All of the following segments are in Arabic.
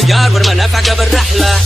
الطيار ورمى نافع قبل رحلة.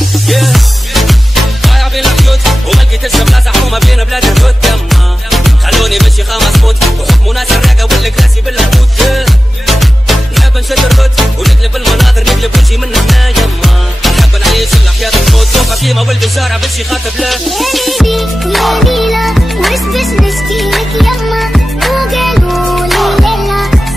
ضايع بين الحيوط وما لقيت الشملة بين بلاد نحب نشد الروت ونقلب المناظر نقلب وجهي من هنا. يما. نحب نعيش الحياة الصوت صوفة كيما ولد الشارع بالشيخات بلا. يا ليلي يا ليلى وش